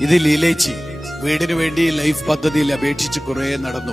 ഇത് ലീലേച്ചി വീടിന് വേണ്ടി ലൈഫ് പദ്ധതിയിൽ അപേക്ഷിച്ച് കുറെ നടന്നു.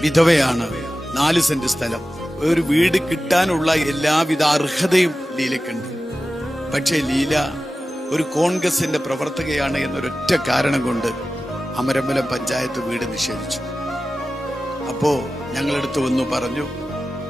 വിധവയാണ്. നാല് സെന്റ് സ്ഥലം. ഒരു വീട് കിട്ടാനുള്ള എല്ലാവിധ അർഹതയും ലീലക്കുണ്ട് പക്ഷേ ലീല ഒരു കോൺഗ്രസിന്റെ പ്രവർത്തകയാണ് എന്നൊരൊറ്റ കാരണം കൊണ്ട് അമരമ്പലം പഞ്ചായത്ത് വീട് നിഷേധിച്ചു. അപ്പോ ഞങ്ങളെടുത്ത് വന്നു പറഞ്ഞു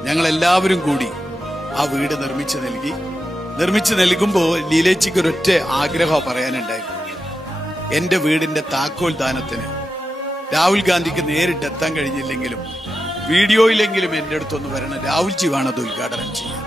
ഞങ്ങൾ എല്ലാവരും കൂടി ആ വീട് നിർമ്മിച്ചു നൽകി. നിർമ്മിച്ചു നൽകുമ്പോൾ ലീലേച്ചിക്ക് ഒരൊറ്റ ആഗ്രഹം പറയാനുണ്ടായിരുന്നു. എന്റെ വീടിന്റെ താക്കോൽ ദാനത്തിന്. രാഹുൽ ഗാന്ധിക്ക് നേരിട്ട് എത്താൻ കഴിഞ്ഞില്ലെങ്കിലും വീഡിയോയിലെങ്കിലും എന്റെ അടുത്തൊന്ന് വരണം. രാഹുൽജി വേണം അത് ഉദ്ഘാടനം ചെയ്യാൻ.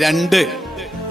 രണ്ട്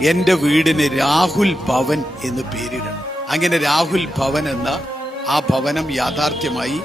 എന്റെ വീടിന് രാഹുൽ ഭവൻ എന്ന് പേരിടണം. അങ്ങനെ രാഹുൽ ഭവൻ എന്ന ആ ഭവനം യാഥാർത്ഥ്യമായി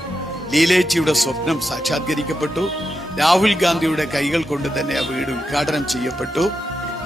ലീലേച്ചിയുടെ സ്വപ്നം സാക്ഷാത്കരിക്കപ്പെട്ടു. രാഹുൽ ഗാന്ധിയുടെ കൈകൾ കൊണ്ട് തന്നെ ആ വീട് ഉദ്ഘാടനം ചെയ്യപ്പെട്ടു.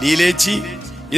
ലീലേച്ചി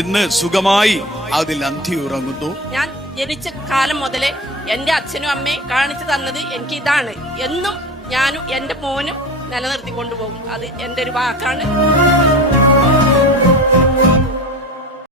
ഇന്ന് സുഖമായി അതിൽ അന്തി ഉറങ്ങുന്നു. ഞാൻ ജനിച്ച കാലം മുതലേ എന്റെ അച്ഛനും അമ്മയും കാണിച്ചു തന്നത് എനിക്ക് ഇതാണ് എന്നും ഞാനും എന്റെ മോനും നിലനിർത്തി കൊണ്ടുപോകും അത് എന്റെ ഒരു വാക്കാണ്.